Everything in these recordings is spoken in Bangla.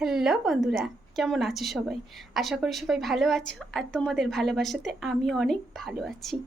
হ্যালো বন্ধুরা, কেমন আছো সবাই? আশা করি সবাই ভালো আছো আর তোমাদের ভালোবাসাতে আমি অনেক ভালো আছি।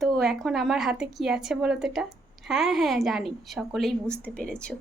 তো এখন আমার হাতে কি আছে বলো তো এটা? হ্যাঁ হ্যাঁ জানি, সকলেই বুঝতে পেরেছ।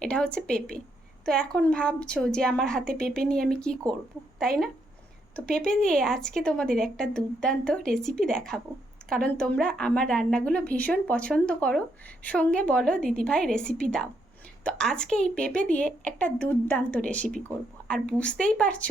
এটা হচ্ছে পেঁপে। তো এখন ভাবছ যে আমার হাতে পেঁপে নিয়ে আমি কি করব, তাই না? তো পেঁপে দিয়ে আজকে তোমাদের একটা দুর্দান্ত রেসিপি দেখাবো। কারণ তোমরা আমার রান্নাগুলো ভীষণ পছন্দ করো। সঙ্গে বলো দিদিভাই রেসিপি দাও। তো আজকে এই পেঁপে দিয়ে একটা দুর্দান্ত রেসিপি করব। আর বুঝতেই পারছ,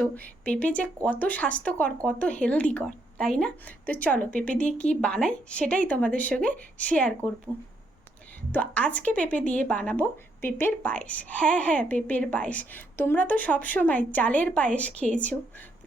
পেঁপে যে কত স্বাস্থ্যকর, কত হেলদিকর তাই না? তো চলো পেঁপে দিয়ে কি বানাই সেটাই তোমাদের সঙ্গে শেয়ার করব। তো আজকে পেঁপে দিয়ে বানাবো পেঁপের পায়েস। হ্যাঁ হ্যাঁ পেঁপের পায়েস। তোমরা তো সবসময় চালের পায়েস খেয়েছো,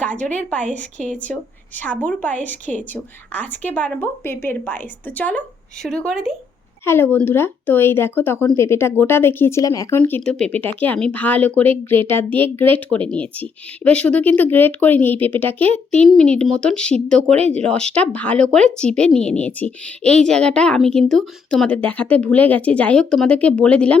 গাজরের পায়েস খেয়েছো, সাবুর পায়েস খেয়েছো। আজকে বানাবো পেঁপের পায়েস। তো চলো শুরু করে দিই। হ্যালো বন্ধুরা, তো এই দেখো তখন পেঁপেটা গোটা দেখিয়েছিলাম, এখন কিন্তু পেঁপেটাকে আমি ভালো করে গ্রেটার দিয়ে গ্রেট করে নিয়েছি। এবার শুধু কিন্তু গ্রেট করিনি, এই পেঁপেটাকে তিন মিনিট মতন সিদ্ধ করে রসটা ভালো করে চিপে নিয়ে নিয়েছি। এই জায়গাটা আমি কিন্তু তোমাদের দেখাতে ভুলে গেছি, যাই হোক তোমাদেরকে বলে দিলাম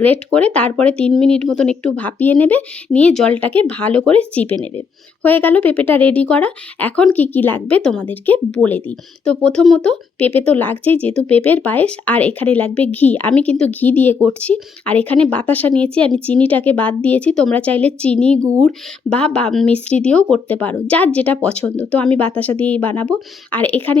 গ্রেট করে তারপরে তিন মিনিট মতন একটু ভাপিয়ে নেবে, নিয়ে জলটাকে ভালো করে চিপে নেবে। হয়ে গেল পেঁপেটা রেডি করা, এখন কি কি লাগবে তোমাদেরকে বলে দিই। তো প্রথমত পেঁপে তো লাগছেই, যেহেতু পেঁপের পায়েস, আর এখানে লাগবে ঘি। আমি কিন্তু ঘি দিয়ে করছি। আর এখানে বাতাসা নিয়েছি, আমি চিনিটাকে বাদ দিয়েছি। তোমরা চাইলে চিনি, গুড় বা মিষ্টি দিয়েও করতে পারো, যার যেটা পছন্দ। তো আমি বাতাসা দিয়েই বানাবো। আর এখানে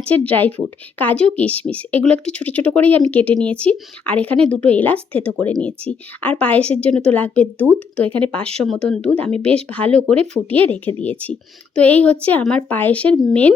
আছে ড্রাই ফ্রুট, কাজু, কিশমিশ, এগুলো একটু ছোটো ছোটো করেই আমি কেটে নিয়েছি। আর এখানে দুটো এলাচ থেতো করে নিয়েছি। আর পায়েসের জন্য তো লাগবে দুধ, তো এখানে পাঁচশো মতন দুধ আমি বেশ ভালো করে ফুটিয়ে রেখে দিয়েছি। তো এই হচ্ছে আমার পায়েসের মেন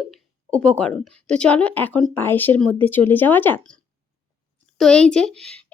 উপকরণ। তো চলো এখন পায়েসের মধ্যে চলে যাওয়া যাক। তো এই যে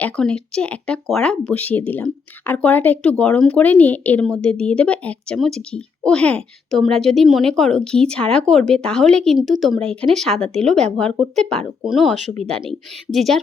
এখন হচ্ছে একটা কড়া বসিয়ে দিলাম। আর কড়াটা একটু গরম করে নিয়ে এর মধ্যে দিয়ে দেবো এক চামচ ঘি। ও হ্যাঁ তোমরা যদি মনে করো ঘি ছাড়া করবে, তাহলে কিন্তু তোমরা এখানে সাদা তেলও ব্যবহার করতে পারো, কোনো অসুবিধা নেই। যে যার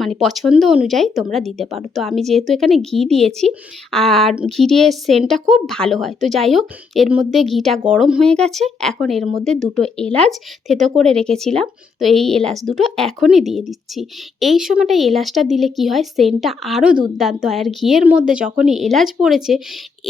মানে পছন্দ অনুযায়ী তোমরা দিতে পারো। তো আমি যেহেতু এখানে ঘি দিয়েছি, আর ঘি দিয়ে সেন্টটা খুব ভালো হয়। তো যাই হোক, এর মধ্যে ঘিটা গরম হয়ে গেছে। এখন এর মধ্যে দুটো এলাচ থেতো করে রেখেছিলাম। তো এই এলাচ দুটো এখনই দিয়ে দিচ্ছি। এই সময়টা এলাচটা দিলে কি হয়, সেন্টটা আরও দুর্দান্ত হয়। আর ঘিয়ের মধ্যে যখনই এলাচ পড়েছে,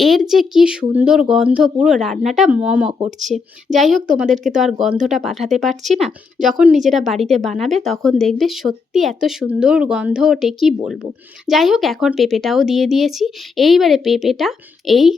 এর যে কি সুন্দর গন্ধ, পুরো রান্নাটা ম ম করছে। যাই হোক, তোমাদেরকে তো আর গন্ধটা পাঠাতে পারছি না। যখন নিজেরা বাড়িতে বানাবে, তখন দেখবে সত্যি এত সুন্দর গন্ধ ওঠে কী বলব? যাই হোক, এখন পেঁপেটাও দিয়ে দিয়েছি। এইবারে পেঁপেটা এই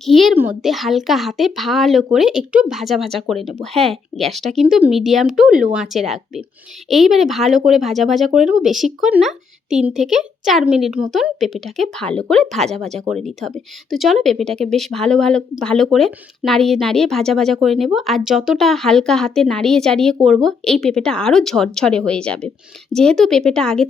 ঘিয়ের মধ্যে হালকা হাতে ভালো করে একটু ভাজা ভাজা করে নেব। হ্যাঁ গ্যাসটা কিন্তু মিডিয়াম টু লো আঁচে রাখবে। এইবারে ভালো করে ভাজা ভাজা করে নেব, বেশিক্ষণ না তিন থেকে চার মিনিট মতন পেঁপেটাকে ভালো করে ভাজা ভাজা করে নিতে হবে। তো চলো পেঁপেটাকে বেশ ভালো ভালো ভালো করে নাড়িয়ে নাড়িয়ে ভাজা ভাজা করে নেব। আর যতটা হালকা হাতে নাড়িয়ে, চাড়িয়ে করব, এই পেঁপেটা আরও ঝরঝরে হয়ে যাবে। যেহেতু পেঁপেটা আগে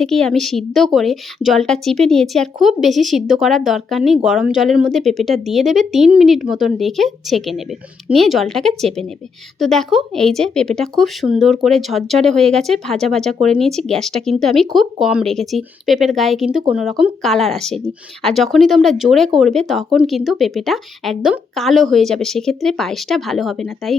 থেকেই আমি সিদ্ধ করে জলটা চিপে নিয়েছি, আর খুব বেশি সিদ্ধ করার দরকার নেই, গরম জলের মধ্যে পেঁপেটা দিয়ে দেবে, তিন মিনিট মতন রেখে ছেঁকে নেবে, নিয়ে জলটাকে চেপে নেবে। তো দেখো, এই যে পেঁপেটা খুব সুন্দর করে ঝরঝরে হয়ে গেছে, ভাজা ভাজা করে নিয়েছি, গ্যাসটা কিন্তু আমি খুব কম রেখেছি। পেঁপের গায়ে কিন্তু কোনো রকম কালার আসেনি। আর যখনই তোমরা জোরে করবে, তখন কিন্তু পেঁপেটা একদম কালো হয়ে যাবে। সেক্ষেত্রে পায়েসটা ভালো হবে না, তাই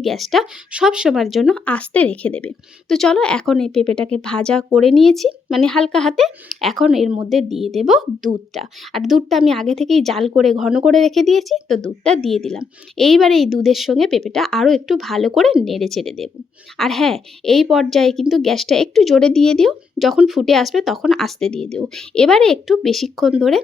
গ্যাসটা সব সময়ের জন্য আস্তে রেখে দেবে। তো চলো, এখন এই পেঁপেটাকে ভাজা করে নিয়েছি মানে হালকা হাতে। এখন এর মধ্যে দিয়ে দেব দুধটা। আর দুধটা আমি আগে থেকেই জাল করে, ঘন করে রেখে দিয়েছি, তো দুধটা দিয়ে দিলাম। এইবার এই দুধের সঙ্গে পেঁপেটা আরও একটু ভালো করে নেড়ে চেড়ে দেবো। আর হ্যাঁ এই পর্যায়ে কিন্তু গ্যাসটা একটু জোরে দিয়ে দিও। যখন ফুটে আসবে তখন আস্তে দিয়ে দিও এবারে একটু বেশিক্ষণ ধরে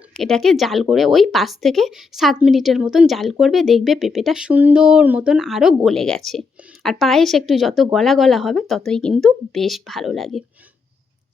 এটাকে জাল করে ওই পাঁচ থেকে সাত মিনিটের মতন জাল করবে, দেখবে পেঁপেটা সুন্দর মতন আরও গলে গেছে। আর পায়েস একটু যত গলা গলা হবে ততই কিন্তু বেশ ভালো লাগে।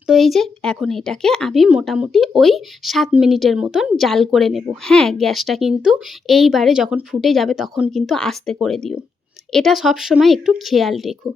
তো এই যে এখন এটাকে আমি মোটামুটি ওই সাত মিনিটের মতন জাল করে নেব। হ্যাঁ গ্যাসটা কিন্তু এইবারে যখন ফুটে যাবে তখন কিন্তু আস্তে করে দিও। এটা সব সময় একটু খেয়াল রেখো।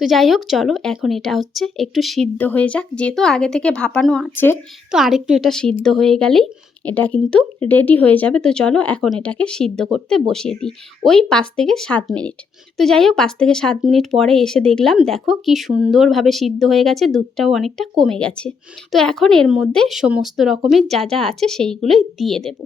তো যাই হোক, চলো এখন এটা হচ্ছে একটু সিদ্ধ হয়ে যাক। যেহেতু আগে থেকে ভাপানো আছে, তো আরেকটু এটা সিদ্ধ হয়ে গেলেই এটা কিন্তু রেডি হয়ে যাবে। তো চলো এখন এটাকে সিদ্ধ করতে বসিয়ে দিই ওই পাঁচ থেকে সাত মিনিট। তো যাই হোক, পাঁচ থেকে সাত মিনিট পরে এসে দেখলাম, দেখো কি সুন্দরভাবে সিদ্ধ হয়ে গেছে, দুধটাও অনেকটা কমে গেছে। তো এখন এর মধ্যে সমস্ত রকমের যা যা আছে সেইগুলোই দিয়ে দেব।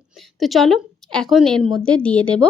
তো চলো এখন এর মধ্যে দিয়ে দেব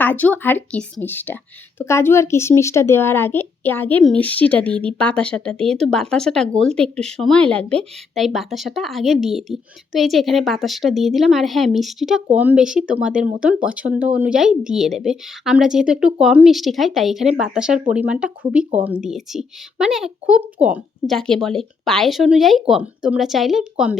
কাজু আর কিশমিশটা। তো কাজু আর কিশমিশটা দেওয়ার আগে আগে মিষ্টিটা দিয়ে দিই, বাতাসাটা। যেহেতু বাতাসাটা গলতে একটু সময় লাগবে, তাই বাতাসাটা আগে দিয়ে দিই। তো এই যে এখানে বাতাসাটা দিয়ে দিলাম, আর হ্যাঁ মিষ্টিটা কম বেশি তোমাদের মতন পছন্দ অনুযায়ী দিয়ে দেবে। আমরা যেহেতু একটু কম মিষ্টি খাই, তাই এখানে বাতাসার পরিমাণটা খুবই কম দিয়েছি। মানে খুব কম, যাকে বলে। পায়েস অনুযায়ী কম, তোমরা চাইলে কম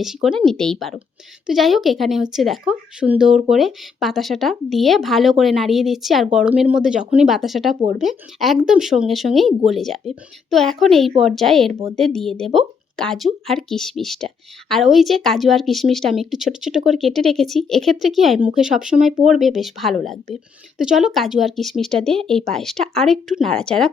বেশি করে নিতেই পারো। তো যাই হোক, এখানে হচ্ছে দেখো সুন্দর করে বাতাসাটা দিয়ে ভালো করে নাড়িয়ে দিচ্ছি আর গরমের মধ্যে যখনই বাতাসাটা পড়বে, একদম সঙ্গে সঙ্গেই গলে যাবে। তো এখন এই পর্যায়ে এর মধ্যে দিয়ে দেব কাজু আর কিশমিশটা। আর ওই যে কাজু আর কিশমিশটা আমি একটু ছোট ছোট করে কেটে রেখেছি, এক্ষেত্রে কী হয়, মুখে সবসময় পড়বে, বেশ ভালো লাগবে। তো চলো কাজু আর কিশমিশটা দিয়ে এই পায়েসটা আর একটু নাড়াচাড়া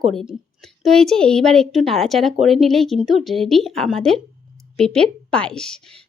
করে নিই। তো এই যে এইবার একটু নাড়াচাড়া করে নিলেই কিন্তু রেডি আমাদের পেঁপের পায়েস।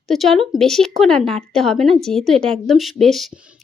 তো চলো বেশিক্ষণ আর নাড়তে হবে না, যেহেতু এটা একদম বেশ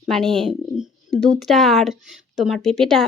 মানে দুধটা আর তোমার পেঁপেটা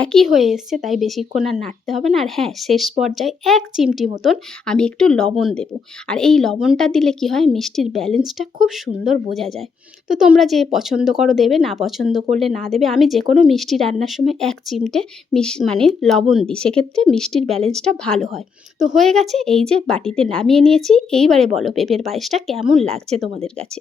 একই হয়ে এসছে, তাই বেশিক্ষণ আর নাড়তে হবে না। আর হ্যাঁ শেষ পর্যায়ে এক চিমটি মতন আমি একটু লবণ দেব। আর এই লবণটা দিলে কি হয়, মিষ্টির ব্যালেন্সটা খুব সুন্দর বোঝা যায়। তো তোমরা যে পছন্দ করো দেবে, না পছন্দ করলে না দেবে, আমি যে কোনো মিষ্টি রান্নার সময় এক চিমটে মিশ মানে লবণ দিই। সেক্ষেত্রে মিষ্টির ব্যালেন্সটা ভালো হয়। তো হয়ে গেছে, এই যে বাটিতে নামিয়ে নিয়েছি। এইবারে বলো পেঁপের পায়েসটা কেমন লাগছে তোমাদের কাছে?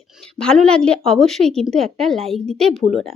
ভালো লাগলে অবশ্যই কিন্তু একটা লাইক দিতে ভুলো না।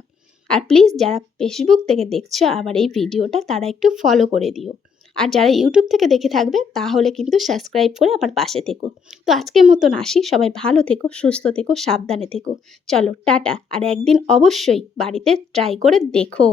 আর প্লিজ যারা ফেসবুক থেকে দেখছ আমার এই ভিডিওটা, তারা একটু ফলো করে দিও। আর যারা ইউটিউব থেকে দেখে থাকবে, তাহলে কিন্তু সাবস্ক্রাইব করে আমার পাশে থেকো। তো আজকের মতন আসি। সবাই ভালো থেকো, সুস্থ থেকো, সাবধানে থেকো। চলো, টাটা। আর একদিন অবশ্যই বাড়িতে ট্রাই করে দেখো।